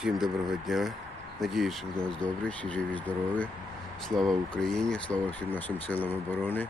Всім доброго дня. Надіюсь, що в нас добре, всі живі, здорові. Слава Україні, слава всім нашим силам оборони.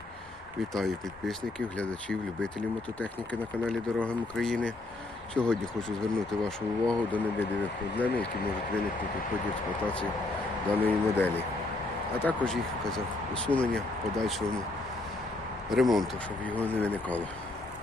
Вітаю підписників, глядачів, любителів мототехніки на каналі Дорогам України. Сьогодні хочу звернути вашу увагу до невидимих проблем, які можуть виникнути в ході експлуатації даної моделі. А також їх казав усунення подальшому ремонту, щоб його не виникало.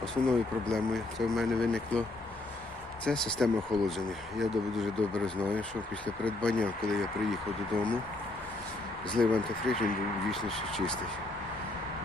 Основною проблемою це в мене виникло це система охолодження. Я дуже добре знаю, що після придбання, коли я приїхав додому, злив антифриз він був дійсно ще чистий.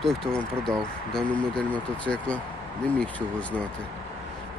Той, хто вам продав дану модель мотоцикла, не міг цього знати,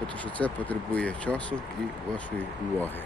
тому що це потребує часу і вашої уваги.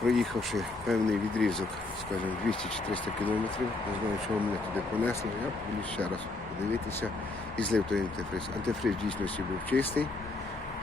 Проїхавши певний відрізок, скажімо, 200 чи 300 кілометрів, не знаю, чого мене туди понесло, я ще раз подивитися і злив той антифриз. Антифриз в дійсності був чистий,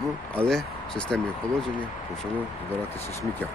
Ну, але в системі охолодження почало збиратися сміття.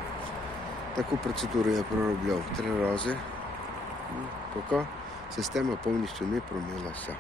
Таку процедуру я проробляв три рази, ну, поки система повністю не промилася.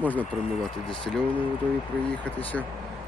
Можна промивати дистильованою водою проїхатися,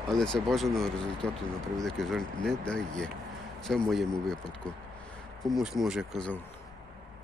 але це бажаного результату, на превеликий жаль, не дає. Це в моєму випадку. Комусь може казав,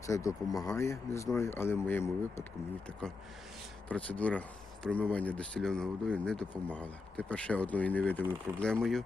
це допомагає, не знаю, але в моєму випадку мені така процедура промивання дистильованою водою не допомагала. Тепер ще одною невидимою проблемою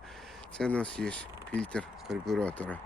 це у нас є фільтр карбюратора.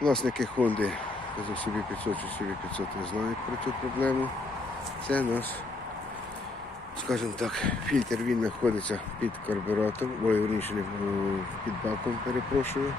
Власники казав собі 500 чи собі 500 не знають про цю проблему. Це у нас, скажімо так, фільтр він знаходиться під карбюратором, ой, верніше, е, під баком, перепрошую.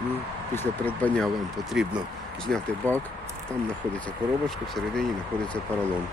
Ну, після придбання вам потрібно зняти бак, там знаходиться коробочка, всередині знаходиться поролон.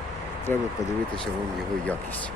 Треба подивитися вам його якість.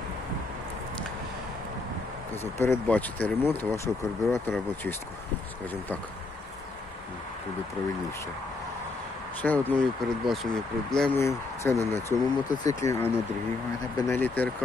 Передбачити ремонт вашого карбюратора або чистку, скажімо так. Буде правильніше. Ще одною передбаченою проблемою, це не на цьому мотоциклі, а на другій Бенелі ТРК.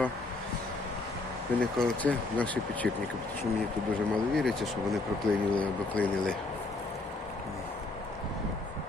Виникало це наші підшипники, тому що мені тут дуже мало віриться, що вони проклинили або клинили.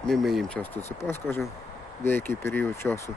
Ми миємо часто ЦП, скажімо, деякий період часу.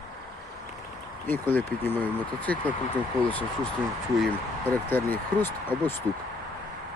І коли піднімаємо мотоцикл, крутим колесо, чувствуємо, чуємо характерний хруст або стук.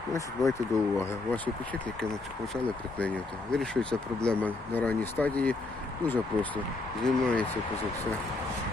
Значить, давайте до уваги. Ваші підшипники почали приклинювати. Вирішується проблема на ранній стадії. Дуже просто. Знімається поза все,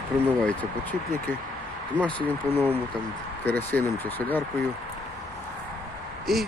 промиваються підшипники, змащуємо по-новому, керосином чи соляркою. І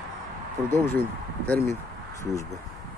продовжуємо термін служби.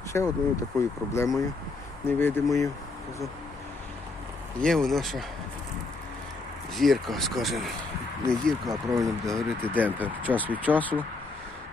Ще одною такою проблемою невидимою є у наша зірка, скажімо, не зірка, а правильно буде говорити демпер. Час від часу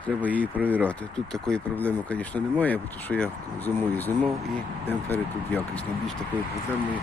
треба її провірати. Тут такої проблеми, звісно, немає, тому що я зимою знімав і демпфери тут якісні. Більш такою проблемою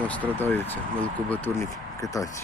нас страдаються великобатурні китайці.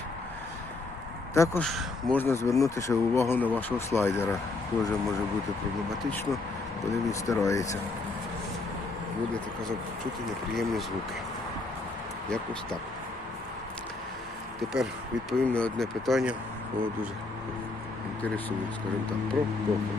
Також можна звернути ще увагу на вашого слайдера. Теж може бути проблематично, коли він стирається. Будете казати, чути неприємні звуки. Якось так. Тепер відповім на одне питання, воно дуже інтересує, скажімо так, про кофри.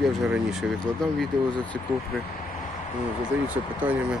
Я вже раніше викладав відео за ці кофри. Ну, Задаються питаннями,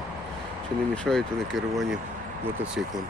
чи не мішають вони керуванню мотоциклом.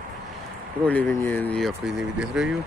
Ролі вони ніякої не відіграють.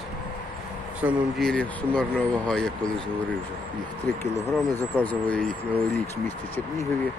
В самом ділі сумарна вага, я колись говорив вже, їх 3 кг, заказував я їх на Олікс в місті Чернігові.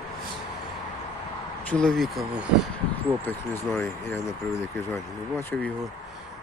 Чоловік або хлопець, не знаю, я на превеликий жаль не бачив його,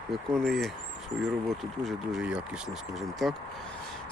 виконує свою роботу дуже-дуже якісно, скажімо так.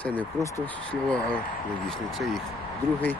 Це не просто слова, а ну, дійсно це їх другий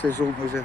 сезон вже.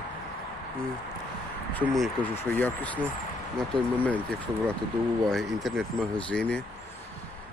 Чому я кажу, що якісно? На той момент, якщо брати до уваги інтернет-магазини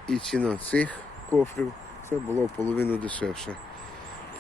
і ціна цих кофрів, це було в половину дешевше.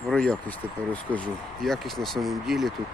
Про якість тепер розкажу. Якість на самом ділі тут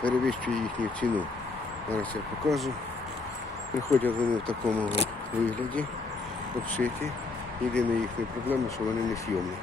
перевищує їхню ціну. Зараз я покажу. Приходять вони в такому вигляді, обшиті. Єдина їхня проблема, що вони не фйомні.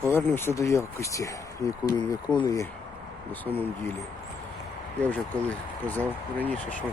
Повернемося до якості, яку він виконує на самом ділі. Я вже коли казав раніше, що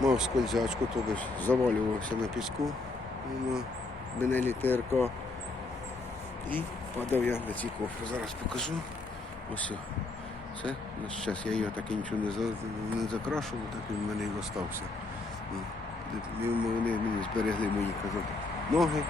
мав скользячку, тобто завалювався на піску на Бенелі ТРК і падав я на ці кофри. Зараз покажу. Ось. Це на час. Я його так нічого не, за, не закрашував, так він в мене і остався. М. Вони мені зберегли мої казав, ноги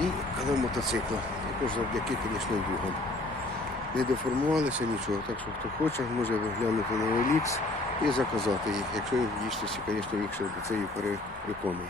і казав мотоцикла. Також завдяки, звісно, дугам. не деформувалися нічого. Так що хто хоче, може виглянути на OLX і заказати їх, якщо їх дійсності, звісно, їх ще до цієї пере- виконує.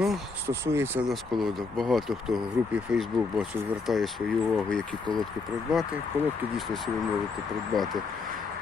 Що стосується нас колодок, багато хто в групі Facebook бачу, звертає свою увагу, які колодки придбати. Колодки дійсно всі ви можете придбати,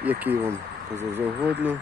які вам завгодно.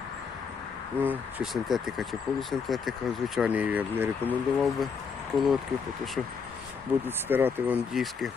Ну, чи синтетика, чи полусинтетика. Звичайно, я б не рекомендував би колодки, тому що будуть стирати вам диски.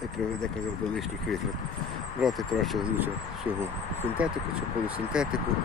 Це приведе, казав, до лишніх витрат. Брати краще лучше всього синтетику чи полусинтетику.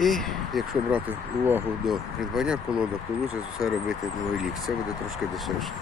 І якщо брати увагу до придбання колодок, то лучше все робити новий лік. Це буде трошки дешевше.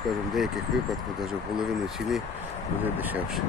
Скажімо, в деяких випадках навіть половину ціни буде дешевше.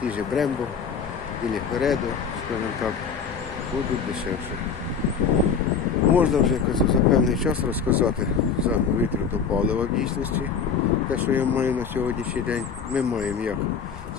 Ті же Брембо, білі Фередо, скажімо так, будуть дешевше. Можна вже за певний час розказати за витрату палива в дійсності. Те, що я маю на сьогоднішній день, ми маємо як,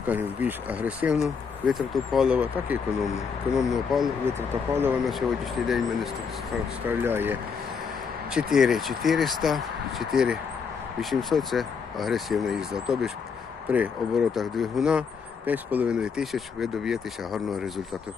скажімо, більш агресивну витрату палива, так і економну. Економного палива, витрата палива на сьогоднішній день мене ста- ставляє 4400, 4800 це агресивна їзда. Тобто при оборотах двигуна 5,5 тисяч ви доб'єтеся гарного результату.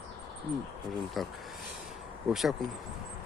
Ну, скажімо так. У всякому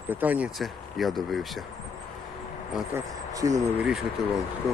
питанні це я добився. А так, в цілому вирішувати вам, хто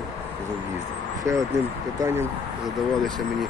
їздить. Ще одним питанням задавалися мені,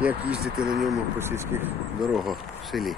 як їздити на ньому по сільських дорогах в селі.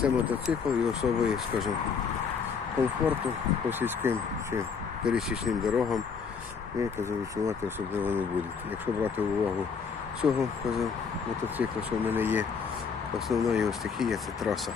Це мотоцикл і особливий, скажімо, комфорту по сільським чи пересічним дорогам, я казав, відчувати особливо не будете. Якщо брати увагу цього казав, мотоцикла, що в мене є, основна його стихія це траса.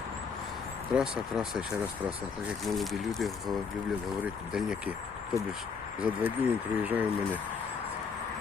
Траса, траса ще раз траса. Так як молоді люди люблять говорити дальняки. Тобто за два дні він проїжджає в мене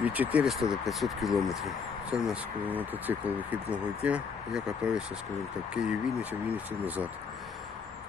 від 400 до 500 кілометрів. Це в нас е, мотоцикл вихідного дня. Я катаюся, скажімо так, Київ Вінниця, Вінниця назад.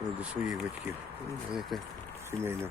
До своїх батьків. Ну, Але це сімейне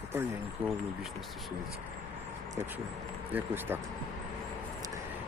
питання, нікого воно більш не стосується. Так що якось так.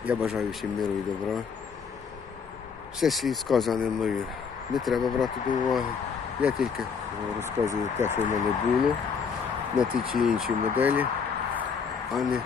Я бажаю всім миру і добра. Все слід сказане мною не треба брати до уваги. Я тільки е, розказую те, в мене було на тій чи іншій моделі, а не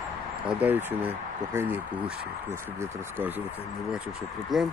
гадаючи на кохайній погущі, як нас люблять розказувати, не бачивши проблем,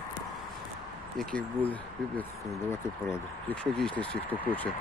яких були, люблять давати поради. Якщо в дійсності хто хоче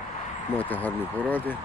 мати гарні поради,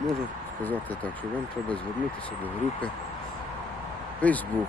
можу сказати так, що вам треба звернутися до групи Facebook.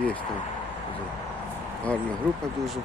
Є там гарна група дуже,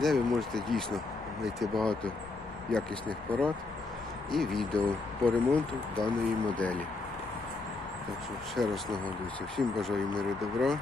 де ви можете дійсно знайти багато якісних порад і відео по ремонту даної моделі. Так що ще раз нагадуюся, всім бажаю миру і добра,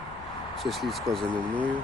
все слід сказане мною,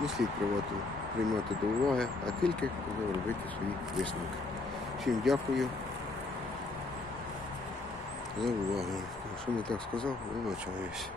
не слід приймати, приймати до уваги, а тільки коли робити свої висновки. Всім дякую за увагу. Якщо не так сказав, вибачаюсь.